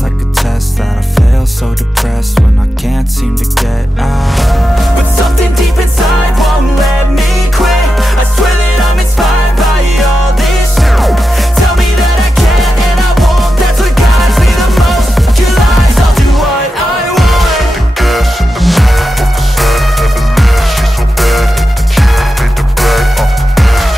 like a test that I fail So depressed when I